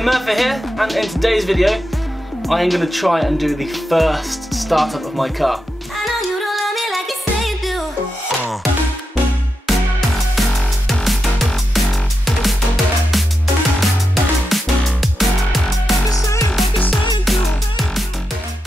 Murfitt here, and in today's video, I am going to try and do the first startup of my car.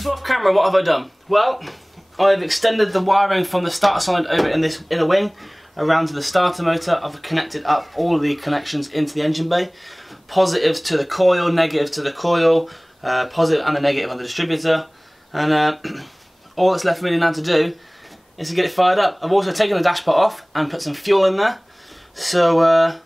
So off camera, what have I done? Well, I've extended the wiring from the starter side over in this inner wing around to the starter motor. I've connected up all the connections into the engine bay. Positives to the coil, negatives to the coil, uh, positive and a negative on the distributor. And uh, all that's left for me now to do is to get it fired up. I've also taken the dashpot off and put some fuel in there. So uh,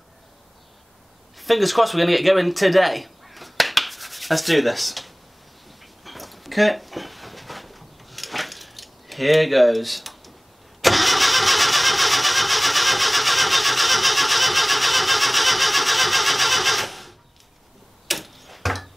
fingers crossed we're going to get going today. Let's do this. Okay. Here goes.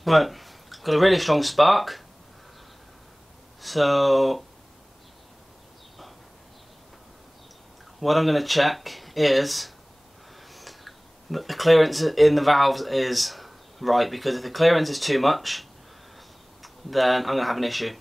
Right, got a really strong spark. So what I'm going to check is that the clearance in the valves is right because if the clearance is too much then I'm going to have an issue.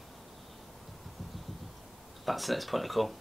That's the next point of call.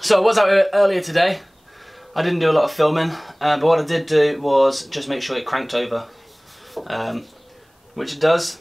So I was out earlier today I didn't do a lot of filming, uh, but what I did do was just make sure it cranked over, um, which it does.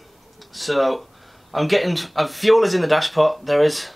So I'm getting, uh, fuel is in the dash pot, there is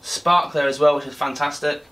spark there as well, which is fantastic.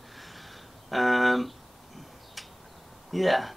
Um, yeah,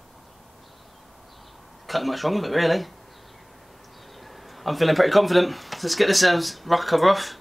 can't much wrong with it really. I'm feeling pretty confident. Let's get this um, rocker cover off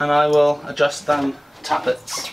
and I will adjust them tappets.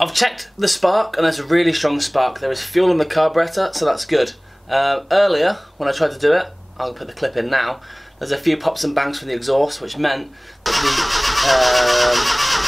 I've checked the spark and there's a really strong spark. There is fuel in the carburetor, so that's good. Uh, earlier, when I tried to do it, I'll put the clip in now, there's a few pops and bangs from the exhaust, which meant that the,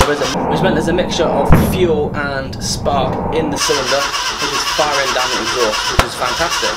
um, a, which meant there's a mixture of fuel and spark in the cylinder, which is firing down the exhaust, which is fantastic.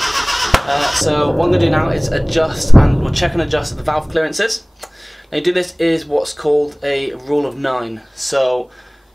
Uh, so what I'm going to do now is adjust and we'll check and adjust the valve clearances. Now to do this is what's called a rule of nine. So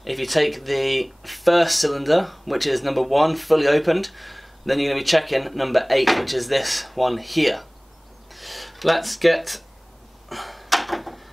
if you take the first cylinder, which is number one, fully opened, then you're going to be checking number eight, which is this one here. Let's get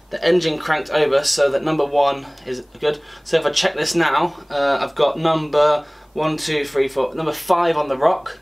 the engine cranked over so that number one is good. So if I check this now, uh, I've got number one, two, three, four, number five on the rock.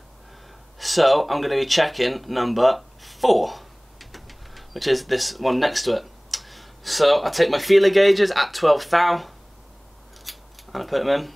So I'm going to be checking number four, which is this one next to it. So I take my feeler gauges at 12 thou and I put them in.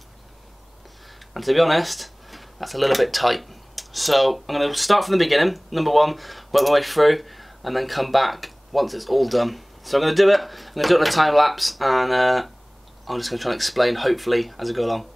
And to be honest, that's a little bit tight. So I'm going to start from the beginning, number one, work my way through, and then come back once it's all done. So I'm going to do it, I'm going to do it on a time lapse, and uh, I'm just going to try and explain, hopefully, as I go along.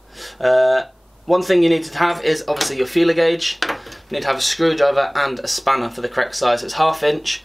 Uh, one thing you need to have is obviously your feeler gauge. You need to have a screwdriver and a spanner for the correct size. It's half inch.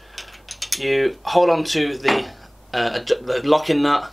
You hold on to the, uh, the locking nut,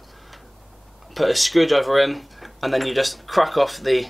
put a screwdriver in, and then you just crack off the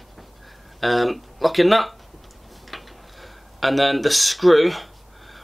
um, locking nut and then the screw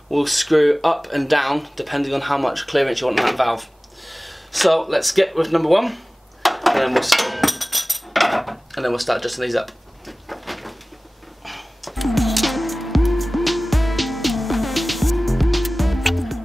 will screw up and down depending on how much clearance you want in that valve. So let's get with number one and then we'll, and then we'll start adjusting these up.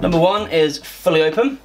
Number one is fully open.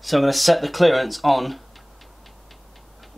So I'm going to set the clearance on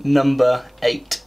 number 8.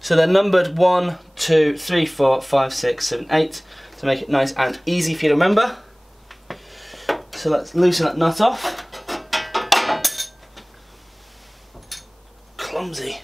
So they're numbered 1, 2, 3, 4, 5, 6, 7, 8 to make it nice and easy for you to remember. So let's loosen that nut off. Clumsy.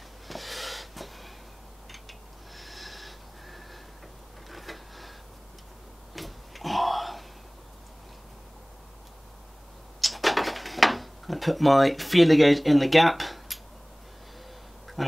I put my feeler gauge in the gap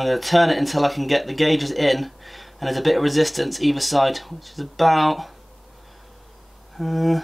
I'm going to turn it until I can get the gauges in and there's a bit of resistance either side which is about uh,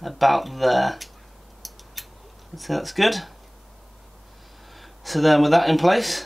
about there. So that's good. So then with that in place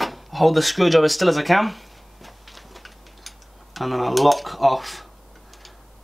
I hold the screwdriver as still as I can and then I lock off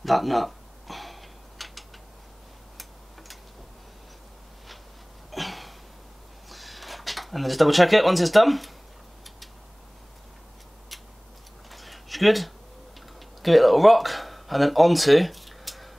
that nut just double check it once it's done It's good. Give it a little rock, and then onto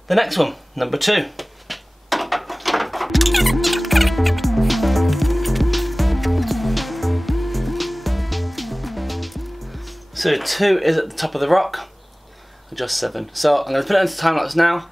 the next one, number two. So two is at the top of the rock, just seven. So I'm going to put it into time lapse now.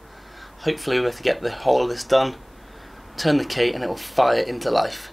Hopefully we're to get the whole of this done. Turn the key and it will fire into life.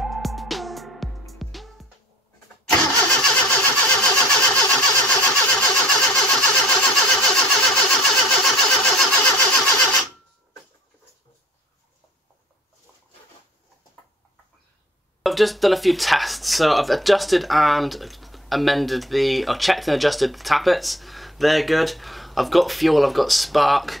I've just done a few tests, so I've adjusted and amended the, or checked and adjusted the tappets. They're good. I've got fuel, I've got spark.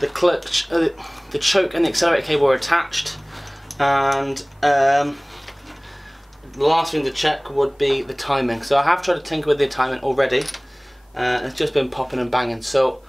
The clutch, uh, the choke and the accelerator cable are attached. And um, the last thing to check would be the timing. So I have tried to tinker with the timing already. Uh, it's just been popping and banging. So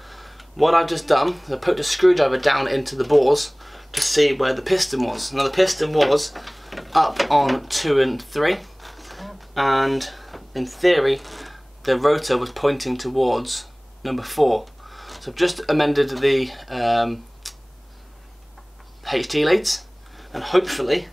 what I've just done is I put the screwdriver down into the bores to see where the piston was. Now the piston was up on two and three and in theory the rotor was pointing towards number four so I've just amended the um, HT leads and hopefully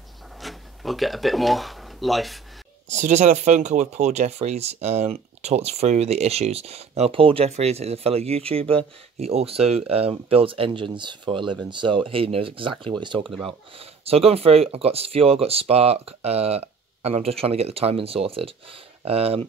we'll get a bit more life. So just had a phone call with Paul Jeffries and talked through the issues. Now Paul Jeffries is a fellow YouTuber. He also um, builds engines for a living, so he knows exactly what he's talking about. So going through, I've got fuel, I've got spark, uh, and I'm just trying to get the timing sorted. Um,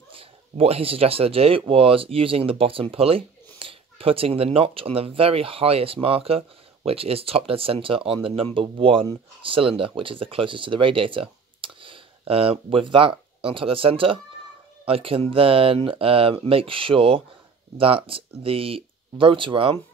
what he suggested I do was using the bottom pulley, putting the notch on the very highest marker, which is top dead center on the number one cylinder, which is the closest to the radiator. Uh, with that on top dead center, I can then um, make sure that the rotor arm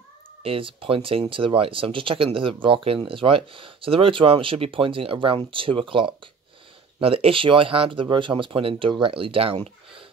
is pointing to the right. So I'm just checking the rocking is right. So the rotor arm should be pointing around 2 o'clock. Now the issue I had with the rotor arm was pointing directly down.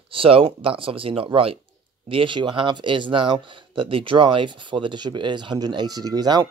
So that's obviously not right. The issue I have is now that the drive for the distributor is 180 degrees out.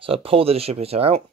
So I pulled the distributor out.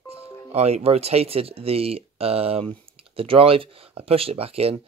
I rotated the um, the drive. I pushed it back in.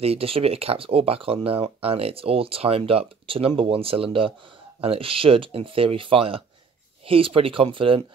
The distributor cap's all back on now, and it's all timed up to number one cylinder and it should, in theory, fire. He's pretty confident.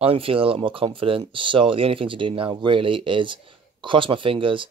I'm feeling a lot more confident. So the only thing to do now, really, is cross my fingers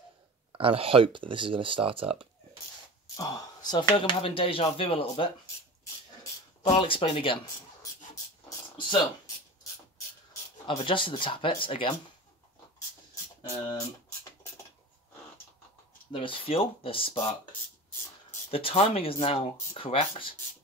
and hope that this is going to start up. Oh, so I feel like I'm having deja vu a little bit. But I'll explain again. So, I've adjusted the tappets again. Um, there is fuel, there's spark. The timing is now correct.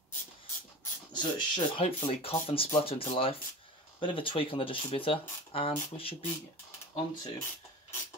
So it should hopefully cough and splutter into life. Bit of a tweak on the distributor, and we should be onto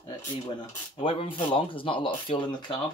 uh, the winner. It won't run for long, there's not a lot of fuel in the carb.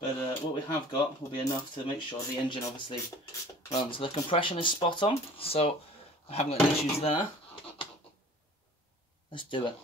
But uh, what we have got will be enough to make sure the engine obviously runs. The compression is spot on, so I haven't got any issues there. Let's do it.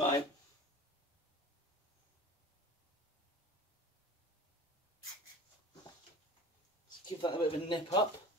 right. Let's give that a bit of a nip up.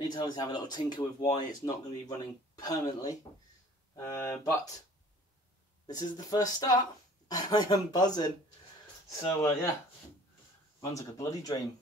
Need to obviously have a little tinker with why it's not going to be running permanently. Uh, but this is the first start. I am buzzing. So uh, yeah, runs like a bloody dream.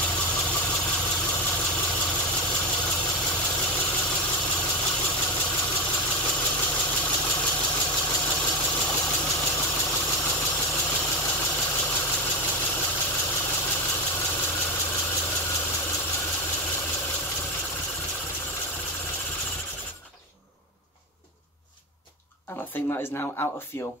That is now out of fuel.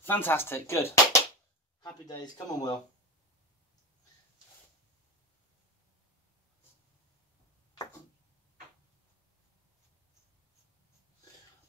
Fantastic, good. Happy days, come on Will.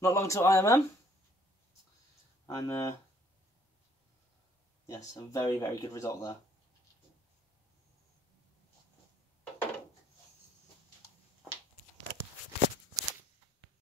Not long till IMM. And uh, yes, a very, very good result there.